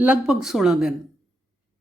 ਲਗਭਗ 16 ਦਿਨ।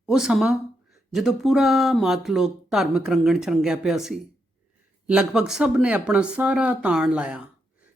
ਉਹ ਸਮਾਂ ਜਦੋਂ ਪੂਰਾ ਮਾਤ ਲੋਕ ਧਾਰਮਿਕ ਰੰਗਣ 'ਚ ਰੰਗਿਆ ਪਿਆ ਸੀ। ਲਗਭਗ ਸਭ ਨੇ ਆਪਣਾ ਸਾਰਾ ਤਾਣ ਲਾਇਆ।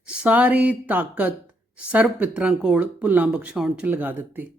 ਸਾਰੀ ਤਾਕਤ ਸਰਬ ਪਿਤਰਾਂ ਕੋਲ ਭੁੱਲਾਂ ਬਖਸ਼ਾਉਣ 'ਚ ਲਗਾ ਦਿੱਤੀ।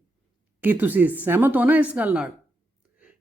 ਕੀ ਤੁਸੀਂ ਸਹਿਮਤ ਹੋ ਨਾ ਇਸ ਗੱਲ ਨਾਲ?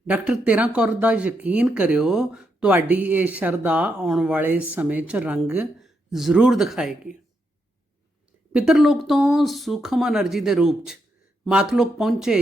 ਡਾਕਟਰ 13 ਕੌਰ ਦਾ ਯਕੀਨ ਕਰਿਓ, ਤੁਹਾਡੀ ਇਹ ਸ਼ਰਧਾ ਆਉਣ ਵਾਲੇ ਸਮੇਂ 'ਚ ਰੰਗ ਜ਼ਰੂਰ ਦਿਖਾਏਗੀ। ਪਿਤਰ ਲੋਕ ਤੋਂ ਸੂਖਮ એનર્ਜੀ ਦੇ ਰੂਪ 'ਚ ਮਾਤ ਲੋਕ ਪਹੁੰਚੇ,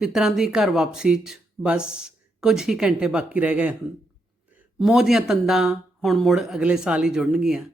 ਪਿਤਰਾਂ ਦੀ ਘਰ ਵਾਪਸੀ 'ਚ, ਬਸ ਕੁਝ ਹੀ ਘੰਟੇ ਬਾਕੀ ਰਹਿ ਗਏ ਹਨ। ਮੋਹ ਦੀਆਂ ਤੰਦਾਂ ਹੁਣ ਮੁੜ ਅਗਲੇ ਸਾਲ ਹੀ ਜੁੜਨਗੀਆਂ।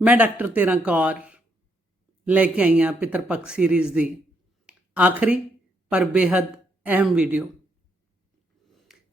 ਮੈਂ ਡਾਕਟਰ ਤੇਰਾ ਕੌਰ ਲੈ ਕੇ ਆਈ ਹਾਂ ਪਿਤਰ ਪੱਖ ਸੀਰੀਜ਼ ਦੀ ਆਖਰੀ, ਪਰ ਬੇहद ਅਹਿਮ ਵੀਡੀਓ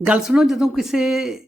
ਗੱਲ ਸੁਣੋ, ਜਦੋਂ ਕਿਸੇ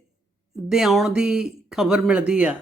ਦੇ ਆਉਣ ਦੀ ਖਬਰ ਮਿਲਦੀ ਆ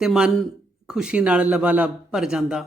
ਤੇ ਮਨ ਖੁਸ਼ੀ ਨਾਲ ਲਬਾਲਬ ਭਰ ਜਾਂਦਾ,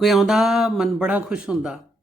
ਕੋਈ ਆਉਂਦਾ, ਮਨ ਬੜਾ ਖੁਸ਼ ਹੁੰਦਾ।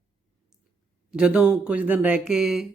ਜਦੋਂ ਕੁਝ ਦਿਨ ਰਹਿ ਕੇ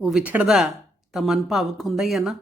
ਉਹ ਵਿਛੜਦਾ, ਤਾਂ ਮਨ ਭਾਵਕ ਹੁੰਦਾ ਹੀ ਹੈ ਨਾ।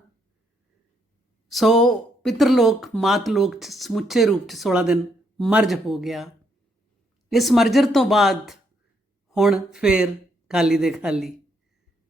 ਸੋ ਪਿਤਰ ਲੋਕ ਮਾਤ ਲੋਕ ਚ ਸਮੁੱਚੇ ਰੂਪ ਚ 16 ਦਿਨ ਮਰਜ ਹੋ ਗਿਆ। ਇਸ ਮਰਜਰ ਤੋਂ ਬਾਅਦ ਹੁਣ ਫੇਰ ਖਾਲੀ ਦੇ ਖਾਲੀ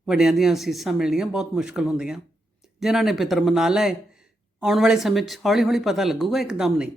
ਵੱਡਿਆਂ ਦੀਆਂ ਅਸੀਸਾਂ ਮਿਲਣੀਆਂ ਬਹੁਤ ਮੁਸ਼ਕਲ ਹੁੰਦੀਆਂ। ਜਿਨ੍ਹਾਂ ਨੇ ਪਿਤਰ ਮਨਾ ਲਏ, ਆਉਣ ਵਾਲੇ ਸਮੇਂ 'ਚ ਹੌਲੀ-ਹੌਲੀ ਪਤਾ ਲੱਗੂਗਾ ਇੱਕਦਮ ਨਹੀਂ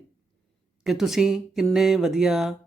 ਕਿ ਤੁਸੀਂ ਕਿੰਨੇ ਵਧੀਆ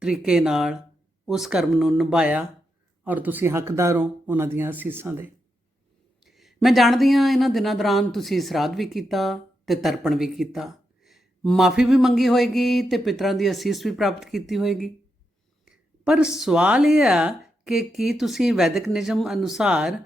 ਤਰੀਕੇ ਨਾਲ ਉਸ ਕਰਮ ਨੂੰ ਨਿਭਾਇਆ। ਔਰ ਤੁਸੀਂ ਹੱਕਦਾਰ ਹੋ ਉਹਨਾਂ ਦੀਆਂ ਅਸੀਸਾਂ ਦੇ। ਮੈਂ ਜਾਣਦੀ ਹਾਂ ਇਹਨਾਂ ਦਿਨਾਂ ਦੌਰਾਨ ਤੁਸੀਂ ਸਰਾਧ ਵੀ ਕੀਤਾ ਤੇ ਤਰਪਣ ਵੀ ਕੀਤਾ। ਮਾਫੀ ਵੀ ਮੰਗੀ ਹੋਏਗੀ ਤੇ ਪਿਤਰਾਂ ਦੀ ਅਸੀਸ ਵੀ ਪ੍ਰਾਪਤ ਕੀਤੀ ਹੋਏਗੀ। ਪਰ ਸਵਾਲ ਇਹ ਆ ਕਿ ਕੀ ਤੁਸੀਂ ਵੈਦਿਕ ਨਿਯਮ ਅਨੁਸਾਰ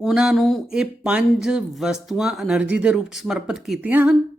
ਉਹਨਾਂ ਨੂੰ ਇਹ ਪੰਜ ਵਸਤੂਆਂ એનર્ਜੀ ਦੇ ਰੂਪ ਚ ਸਮਰਪਿਤ ਕੀਤੀਆਂ ਹਨ?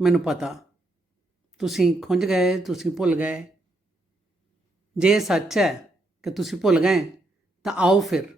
ਮੈਨੂੰ ਪਤਾ। ਤੁਸੀਂ ਖੁੰਝ ਗਏ, ਤੁਸੀਂ ਭੁੱਲ ਗਏ। ਜੇ ਸੱਚ ਹੈ ਕਿ ਤੁਸੀਂ ਭੁੱਲ ਗਏ, ਤਾਂ ਆਓ ਫਿਰ।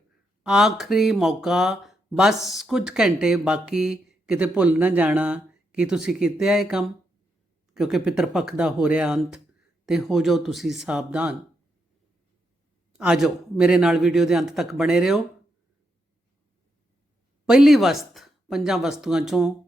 ਆਖਰੀ ਮੌਕਾ, ਬਸ ਕੁਝ ਘੰਟੇ ਬਾਕੀ ਕਿਤੇ ਭੁੱਲ ਨਾ ਜਾਣਾ, ਕਿ ਤੁਸੀਂ ਕੀਤੇ ਆ ਇਹ ਕੰਮ? ਕਿਉਂਕਿ ਪਿਤਰ ਪੱਖ ਦਾ ਹੋ ਰਿਹਾ ਅੰਤ ਤੇ ਹੋ ਜਾਓ ਤੁਸੀਂ ਸਾਵਧਾਨ। ਆ ਜਾਓ, ਮੇਰੇ ਨਾਲ ਵੀਡੀਓ ਦੇ ਅੰਤ ਤੱਕ ਬਣੇ ਰਹੋ। ਪਹਿਲੀ ਵਸਤ, ਪੰਜਾਂ ਵਸਤੂਆਂ ਚੋਂ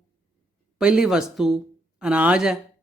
ਪਹਿਲੀ ਵਸਤੂ ਅਨਾਜ ਹੈ।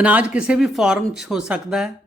ਅਨਾਜ ਕਿਸੇ ਵੀ ਫਾਰਮ 'ਚ ਹੋ ਸਕਦਾ ਹੈ,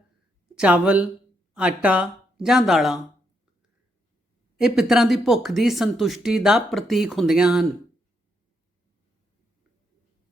ਚਾਵਲ ਆਟਾ ਜਾਂ ਦਾਲਾਂ। ਇਹ ਪਿਤਰਾਂ ਦੀ ਭੁੱਖ ਦੀ ਸੰਤੁਸ਼ਟੀ ਦਾ ਪ੍ਰਤੀਕ ਹੁੰਦੀਆਂ ਹਨ।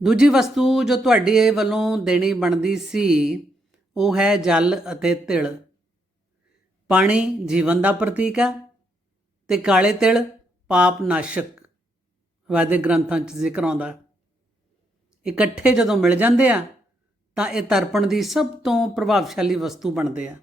ਦੂਜੀ ਵਸਤੂ ਜੋ ਤੁਹਾਡੇ ਵੱਲੋਂ ਦੇਣੀ ਬਣਦੀ ਸੀ, ਉਹ ਹੈ ਜਲ ਅਤੇ ਤਿਲ। ਪਾਣੀ ਜੀਵਨ ਦਾ ਪ੍ਰਤੀਕ ਹੈ ਤੇ ਕਾਲੇ ਤਿਲ ਪਾਪ ਨਾਸ਼ਕ ਵੈਦਿਕ ਗ੍ਰੰਥਾਂ 'ਚ ਜ਼ਿਕਰ ਆਉਂਦਾ ਇਕੱਠੇ ਜਦੋਂ ਮਿਲ ਜਾਂਦੇ ਆ, ਤਾਂ ਇਹ ਤਰਪਣ ਦੀ ਸਭ ਤੋਂ ਪ੍ਰਭਾਵਸ਼ਾਲੀ ਵਸਤੂ ਬਣਦੇ ਆ।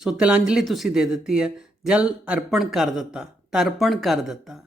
ਸੋ ਤਿਲਾਂਜਲੀ ਤੁਸੀਂ ਦੇ ਦਿੱਤੀ ਹੈ, ਜਲ ਅਰਪਣ ਕਰ ਦਿੱਤਾ, ਤਰਪਣ ਕਰ ਦਿੱਤਾ।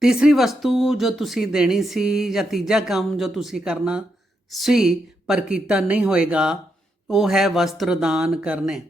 ਤੀਸਰੀ ਵਸਤੂ ਜੋ ਤੁਸੀਂ ਦੇਣੀ ਸੀ ਜਾਂ ਤੀਜਾ ਕੰਮ ਜੋ ਤੁਸੀਂ ਕਰਨਾ ਸੀ, ਪਰ ਕੀਤਾ ਨਹੀਂ ਹੋਏਗਾ, ਉਹ ਹੈ ਵਸਤਰ ਦਾਨ ਕਰਨੇ।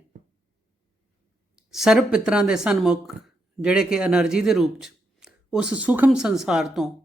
ਸਰਬ ਪਿਤਰਾਂ ਦੇ ਸਨਮੁਖ, ਜਿਹੜੇ ਕਿ એનર્ਜੀ ਦੇ ਰੂਪ 'ਚ, ਉਸ ਸੁਖਮ ਸੰਸਾਰ ਤੋਂ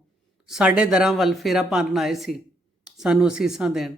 ਸਾਡੇ ਦਰਾਂ ਵੱਲ ਫੇਰਾ ਪਾਣ ਆਏ ਸੀ, ਸਾਨੂੰ ਅਸੀਸਾਂ ਦੇਣ।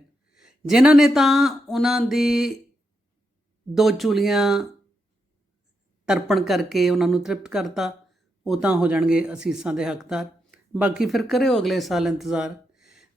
ਜਿਨ੍ਹਾਂ ਨੇ ਤਾਂ ਉਹਨਾਂ ਦੀ ਦੋ ਚੂਲੀਆਂ ਤਰਪਣ ਕਰਕੇ ਉਹਨਾਂ ਨੂੰ ਤ੍ਰਿਪਤ ਕਰਤਾ, ਉਹ ਤਾਂ ਹੋ ਜਾਣਗੇ ਅਸੀਸਾਂ ਦੇ ਹੱਕਦਾਰ। ਬਾਕੀ ਫਿਰ ਕਰਿਓ ਅਗਲੇ ਸਾਲ ਇੰਤਜ਼ਾਰ।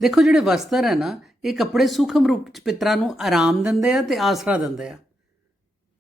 ਦੇਖੋ ਜਿਹੜੇ ਵਸਤਰ ਹੈ ਨਾ, ਇਹ ਕੱਪੜੇ ਸੂਖਮ ਰੂਪ ਚ ਪਿਤਰਾਂ ਨੂੰ ਆਰਾਮ ਦਿੰਦੇ ਆ ਤੇ ਆਸਰਾ ਦਿੰਦੇ ਆ।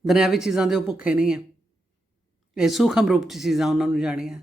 ਦੁਨਿਆਵੀ ਚੀਜ਼ਾਂ ਦੇ ਉਹ ਭੁੱਖੇ ਨਹੀਂ ਆ। ਇਹ ਸੂਖਮ ਰੂਪ ਚ ਚੀਜ਼ਾਂ ਉਹਨਾਂ ਨੂੰ ਜਾਣੀਆਂ।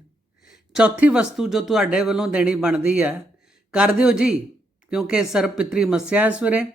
ਚੌਥੀ ਵਸਤੂ ਜੋ ਤੁਹਾਡੇ ਵੱਲੋਂ ਦੇਣੀ ਬਣਦੀ ਹੈ, ਕਰ ਦਿਓ ਜੀ, ਕਿਉਂਕਿ ਸਰਬ ਪਿਤਰੀ ਮੱਸਿਆ ਹੈ ਸਵੇਰੇ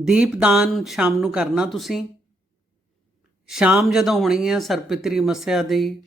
ਦੀਪਦਾਨ ਸ਼ਾਮ ਨੂੰ ਕਰਨਾ ਤੁਸੀਂ। ਸ਼ਾਮ ਜਦੋਂ ਹੋਣੀ ਹੈ ਸਰਪਿਤਰੀ ਮੱਸਿਆ ਦੀ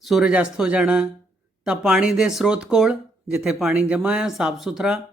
ਸੂਰਜ ਅਸਤ ਹੋ ਜਾਣਾ, ਤਾਂ ਪਾਣੀ ਦੇ ਸਰੋਤ ਕੋਲ, ਜਿੱਥੇ ਪਾਣੀ ਜਮਾ ਹੈ ਸਾਫ਼ ਸੁਥਰਾ।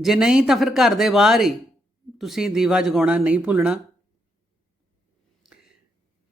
ਜੇ ਨਹੀਂ ਤਾਂ ਫਿਰ ਘਰ ਦੇ ਬਾਹਰ ਹੀ ਤੁਸੀਂ ਦੀਵਾ ਜਗਾਉਣਾ ਨਹੀਂ ਭੁੱਲਣਾ।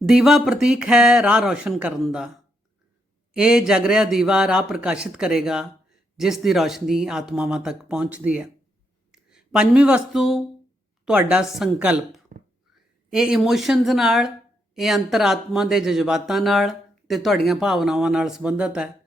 ਦੀਵਾ ਪ੍ਰਤੀਕ ਹੈ ਰਾਹ ਰੌਸ਼ਨ ਕਰਨ ਦਾ। ਇਹ ਜਗ ਰਿਹਾ ਦੀਵਾ ਰਾਹ ਪ੍ਰਕਾਸ਼ਿਤ ਕਰੇਗਾ, ਜਿਸ ਦੀ ਰੌਸ਼ਨੀ ਆਤਮਾਵਾਂ ਤੱਕ ਪਹੁੰਚਦੀ ਹੈ। ਪੰਜਵੀਂ ਵਸਤੂ ਤੁਹਾਡਾ ਸੰਕਲਪ। ਇਹ ਇਮੋਸ਼ਨਸ ਨਾਲ, ਇਹ ਅੰਤਰਾਤਮਾ ਦੇ ਜਜ਼ਬਾਤਾਂ ਨਾਲ ਤੇ ਤੁਹਾਡੀਆਂ ਭਾਵਨਾਵਾਂ ਨਾਲ ਸੰਬੰਧਿਤ ਹੈ।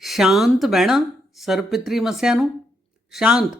ਸ਼ਾਂਤ ਬਹਿਣਾ ਸਰਪਿਤਰੀ ਮਸਿਆ ਨੂੰ। ਸ਼ਾਂਤ,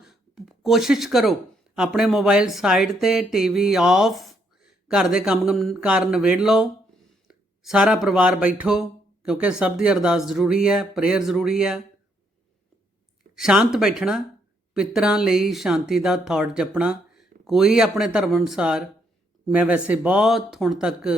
ਕੋਸ਼ਿਸ਼ ਕਰੋ ਆਪਣੇ ਮੋਬਾਈਲ ਸਾਈਡ ਤੇ ਟੀਵੀ ਆਫ ਘਰ ਦੇ ਕੰਮ ਕਾਰ ਨਿਬੇੜ ਲਓ। ਸਾਰਾ ਪਰਿਵਾਰ ਬੈਠੋ, ਕਿਉਂਕਿ ਸਭ ਦੀ ਅਰਦਾਸ ਜ਼ਰੂਰੀ ਹੈ ਪ੍ਰੇਅਰ ਜ਼ਰੂਰੀ ਹੈ। ਸ਼ਾਂਤ ਬੈਠਣਾ, ਪਿਤਰਾਂ ਲਈ ਸ਼ਾਂਤੀ ਦਾ ਥਾਟ ਜਪਣਾ ਕੋਈ ਆਪਣੇ ਧਰਮ ਅਨੁਸਾਰ ਮੈਂ ਵੈਸੇ ਬਹੁਤ ਹੁਣ ਤੱਕ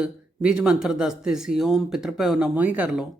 ਬੀਜ ਮੰਤਰ ਦੱਸਦੇ ਸੀ, ਓਮ ਪਿਤਰ ਭਇਓ ਨਮੋ ਹੀ ਕਰ ਲਓ,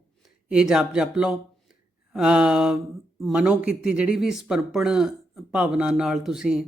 ਇਹ ਜਾਪ ਜਪ ਲਓ। ਮਨੋ ਕੀਤੀ ਜਿਹੜੀ ਵੀ ਸਮਰਪਣ ਭਾਵਨਾ ਨਾਲ ਤੁਸੀਂ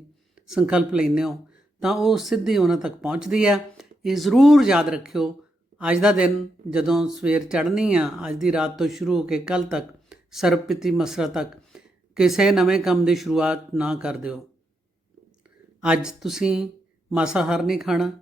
ਸੰਕਲਪ ਲੈਂਦੇ ਹੋ, ਤਾਂ ਉਹ ਸਿੱਧੀ ਉਹਨਾਂ ਤੱਕ ਪਹੁੰਚਦੀ ਹੈ। ਇਹ ਜ਼ਰੂਰ ਯਾਦ ਰੱਖਿਓ, ਅੱਜ ਦਾ ਦਿਨ ਜਦੋਂ ਸਵੇਰ ਚੜ੍ਹਨੀ ਆ, ਅੱਜ ਦੀ ਰਾਤ ਤੋਂ ਸ਼ੁਰੂ ਹੋ ਕੇ ਕੱਲ ਤੱਕ ਸਰਬਪਿਤੀ ਮਸਰਾ ਤੱਕ, ਕਿਸੇ ਨਵੇਂ ਕੰਮ ਦੀ ਸ਼ੁਰੂਆਤ ਨਾ ਕਰ ਦਿਓ। ਅੱਜ ਤੁਸੀਂ ਮਾਸਾਹਾਰ ਨਹੀਂ ਖਾਣਾ,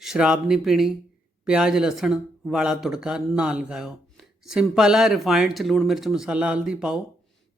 ਸ਼ਰਾਬ ਨਹੀਂ ਪੀਣੀ, ਪਿਆਜ਼, ਲਸਣ ਵਾਲਾ ਤੁੜਕਾ ਨਾ ਲਗਾਓ ਸਿੰਪਲ ਆ ਰਿਫਾਈਨਡ ਚ ਲੂਣ ਮਿਰਚ ਮਸਾਲਾ ਹਲਦੀ ਪਾਓ,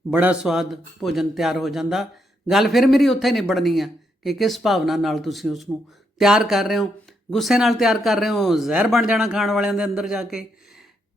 ਬੜਾ ਸਵਾਦ ਭੋਜਨ ਤਿਆਰ ਹੋ ਜਾਂਦਾ। ਗੱਲ ਫਿਰ ਮੇਰੀ ਉੱਥੇ ਨਿਬੜਨੀ ਆ ਕਿ ਕਿਸ ਭਾਵਨਾ ਨਾਲ ਤੁਸੀਂ ਉਸ ਨੂੰ ਤਿਆਰ ਕਰ ਰਹੇ ਹੋ? ਗੁੱਸੇ ਨਾਲ ਤਿਆਰ ਕਰ ਰਹੇ ਹੋ? ਜ਼ਹਿਰ ਬਣ ਜਾਣਾ ਖਾਣ ਵਾਲਿਆਂ ਦੇ ਅੰਦਰ ਜਾ ਕੇ?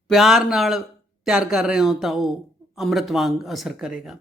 ਪਿਆਰ ਨਾਲ ਤਿਆਰ ਕਰ ਰਹੇ ਹੋ ਤਾਂ ਉਹ ਅੰਮ੍ਰਿਤ ਵਾਂਗ ਅਸਰ ਕਰੇਗਾ।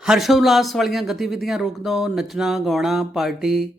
ਹਰਸ਼ੋਲਾਸ ਵਾਲੀਆਂ ਗਤੀਵਿਧੀਆਂ ਰੋਕ ਦਿਓ ਨੱਚਣਾ, ਗਾਉਣਾ, ਪਾਰਟੀ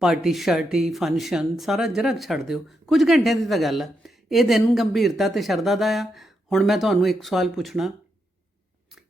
ਪਾਰਟੀ ਸ਼ਰਟੀ, ਫੰਕਸ਼ਨ, ਸਾਰਾ ਜਰਾ ਛੱਡ ਦਿਓ। ਕੁਝ ਘੰਟਿਆਂ ਦੀ ਤਾਂ ਗੱਲ ਆ। ਇਹ ਦਿਨ ਗੰਭੀਰਤਾ ਤੇ ਸ਼ਰਧਾ ਦਾ ਆ। ਹੁਣ ਮੈਂ ਤੁਹਾਨੂੰ ਇੱਕ ਸਵਾਲ ਪੁੱਛਣਾ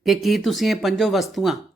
ਕਿ ਕੀ ਤੁਸੀਂ ਇਹ ਪੰਜੋ ਵਸਤੂਆਂ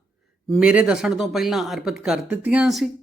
ਮੇਰੇ ਦੱਸਣ ਤੋਂ ਪਹਿਲਾਂ ਅਰਪਿਤ ਕਰ ਦਿੱਤੀਆਂ ਸੀ?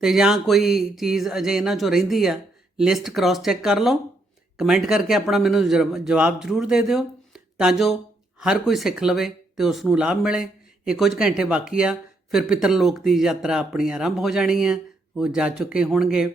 ਤੇ ਜਾਂ ਕੋਈ ਚੀਜ਼ ਅਜੇ ਇਹਨਾਂ ਚੋਂ ਰਹਿੰਦੀ ਆ, ਲਿਸਟ ਕ੍ਰਾਸ ਚੈੱਕ ਕਰ ਲਓ। ਕਮੈਂਟ ਕਰਕੇ ਆਪਣਾ ਮੈਨੂੰ ਜਰ- ਜਵਾਬ ਜ਼ਰੂਰ ਦੇ ਦਿਓ ਤਾਂ ਜੋ ਹਰ ਕੋਈ ਸਿੱਖ ਲਵੇ। ਤੇ ਉਸ ਨੂੰ ਲਾਭ ਮਿਲੇ। ਇਹ ਕੁਝ ਘੰਟੇ ਬਾਕੀ ਆ, ਫਿਰ ਪਿਤਰ ਲੋਕ ਦੀ ਯਾਤਰਾ ਆਪਣੀ ਆਰੰਭ ਹੋ ਜਾਣੀ ਹੈ ਉਹ ਜਾ ਚੁੱਕੇ ਹੋਣਗੇ।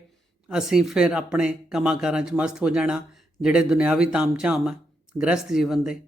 ਅਸੀਂ ਫਿਰ ਆਪਣੇ ਕੰਮਾਂ-ਕਾਰਾਂ 'ਚ ਮਸਤ ਹੋ ਜਾਣਾ, ਜਿਹੜੇ ਦੁਨਿਆਵੀ ਤਾਮ-ਝਾਮ ਆ ਗ੍ਰਸਤ ਜੀਵਨ ਦੇ।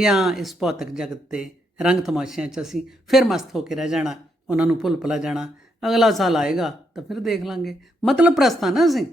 ਜਾਂ ਇਸ ਭੌਤਿਕ ਜਗਤ 'ਤੇ ਰੰਗ ਤਮਾਸ਼ਿਆਂ 'ਚ ਅਸੀਂ ਫਿਰ ਮਸਤ ਹੋ ਕੇ ਰਹਿ ਜਾਣਾ, ਉਹਨਾਂ ਨੂੰ ਭੁੱਲ ਭੁਲਾ ਜਾਣਾ। ਅਗਲਾ ਸਾਲ ਆਏਗਾ ਤਾਂ ਫਿਰ ਦੇਖ ਲਾਂਗੇ। ਮਤਲਬ ਪ੍ਰਸਤਾ ਨਾ ਅਸੀਂ।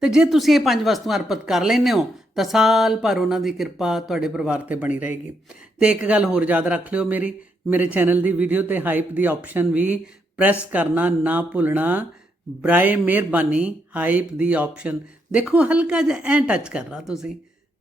ਤੇ ਜੇ ਤੁਸੀਂ ਇਹ ਪੰਜ ਵਸਤੂਆਂ ਅਰਪਿਤ ਕਰ ਲੈਂਦੇ ਹੋ ਤਾਂ ਸਾਲ ਭਰ ਉਹਨਾਂ ਦੀ ਕਿਰਪਾ ਤੁਹਾਡੇ ਪਰਿਵਾਰ ਤੇ ਬਣੀ ਰਹੇਗੀ। ਤੇ ਇੱਕ ਗੱਲ ਹੋਰ ਯਾਦ ਰੱਖ ਲਿਓ ਮੇਰੀ, ਮੇਰੇ ਚੈਨਲ ਦੀ ਵੀਡੀਓ ਤੇ ਹਾਈਪ ਦੀ ਆਪਸ਼ਨ ਵੀ ਪ੍ਰੈਸ ਕਰਨਾ ਨਾ ਭੁੱਲਣਾ, ਬਰਾਏ ਮਿਹਰਬਾਨੀ, ਹਾਈਪ ਦੀ ਆਪਸ਼ਨ। ਦੇਖੋ, ਹਲਕਾ ਜਿਹਾ ਐ ਟੱਚ ਕਰ ਲਾ ਤੁਸੀਂ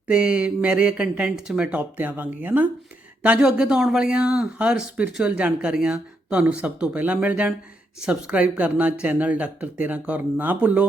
ਤੇ ਮੇਰੇ ਕੰਟੈਂਟ 'ਚ ਮੈਂ ਟੌਪ ਤੇ ਆਵਾਂਗੀ ਹੈ ਨਾ ਤਾਂ ਜੋ ਅੱਗੇ ਤੋਂ ਆਉਣ ਵਾਲੀਆਂ ਹਰ ਸਪਿਰਚੁਅਲ ਜਾਣਕਾਰੀਆਂ ਤੁਹਾਨੂੰ ਸਭ ਤੋਂ ਪਹਿਲਾਂ ਮਿਲ ਜਾਣ। ਸਬਸਕ੍ਰਾਈਬ ਕਰਨਾ ਚੈਨਲ ਡਾਕਟਰ ਤੇਰਾ ਕੌਰ ਨਾ ਭੁੱਲੋ।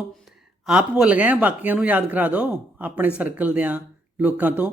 ਆਪ ਭੁੱਲ ਗਏ ਆ, ਬਾਕੀਆਂ ਨੂੰ ਯਾਦ ਕਰਾ ਦਿਓ ਆਪਣੇ ਸਰਕਲ ਦਿਆਂ ਲੋਕਾਂ ਤੋਂ।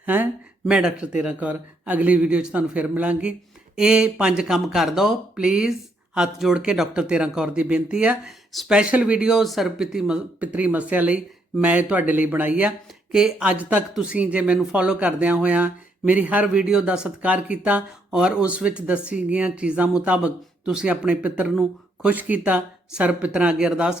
ਹੈ? ਮੈਂ ਡਾਕਟਰ ਤੇਰਾ ਕੌਰ ਅਗਲੀ ਵੀਡੀਓ 'ਚ ਤੁਹਾਨੂੰ ਫਿਰ ਮਿਲਾਂਗੀ। ਇਹ ਪੰਜ ਕੰਮ ਕਰ ਦਿਓ ਪਲੀਜ਼ ਹੱਥ ਜੋੜ ਕੇ ਡਾਕਟਰ ਤੇਰਾ ਕੌਰ ਦੀ ਬੇਨਤੀ ਆ। ਸਪੈਸ਼ਲ ਵੀਡੀਓ ਸਰਬਪਿਤੀ ਮ- ਪਿਤਰੀ ਮਸਿਆ ਲਈ ਮੈਂ ਤੁਹਾਡੇ ਲਈ ਬਣਾਈ ਆ ਕਿ ਅੱਜ ਤੱਕ ਤੁਸੀਂ ਜੇ ਮੈਨੂੰ ਫੋਲੋ ਕਰਦਿਆਂ ਹੋਇਆਂ ਮੇਰੀ ਹਰ ਵੀਡੀਓ ਦਾ ਸਤਿਕਾਰ ਕੀਤਾ ਔਰ ਉਸ ਵਿੱਚ ਦੱਸੀ ਗਈਆਂ ਚੀਜ਼ਾਂ ਮੁਤਾਬਕ ਤੁਸੀਂ ਆਪਣੇ ਪਿੱਤਰ ਨੂੰ ਖੁਸ਼ ਕੀਤਾ ਸਰਬ ਪਿਤਰਾਂ ਅੱਗੇ ਅਰਦਾਸ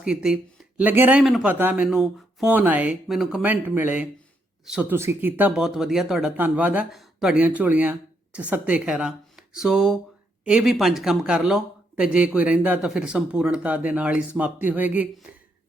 ਕੀਤੀ। ਲੱਗੇ ਰਹੇ, ਮੈਨੂੰ ਪਤਾ, ਮੈਨੂੰ ਫੋਨ ਆਏ, ਮੈਨੂੰ ਕਮੈਂਟ ਮਿਲੇ। ਸੋ ਤੁਸੀਂ ਕੀਤਾ ਬਹੁਤ ਵਧੀਆ, ਤੁਹਾਡਾ ਧੰਨਵਾਦ ਆ। ਤੁਹਾਡੀਆਂ ਝੋਲੀਆਂ ਚ ਸੱਤੇ ਖੈਰਾਂ। ਸੋ ਇਹ ਵੀ ਪੰਜ ਕੰਮ ਕਰ ਲਓ, ਤੇ ਜੇ ਕੋਈ ਰਹਿੰਦਾ ਤਾਂ ਫਿਰ ਸੰਪੂਰਨਤਾ ਦੇ ਨਾਲ ਹੀ ਸਮਾਪਤੀ ਹੋਏਗੀ।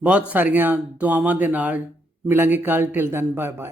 ਬਹੁਤ ਸਾਰੀਆਂ ਦੁਆਵਾਂ ਦੇ ਨਾਲ ਮਿਲਾਂਗੇ ਕੱਲ ਟਿਲ ਦਨ ਬਾਏ ਬਾਏ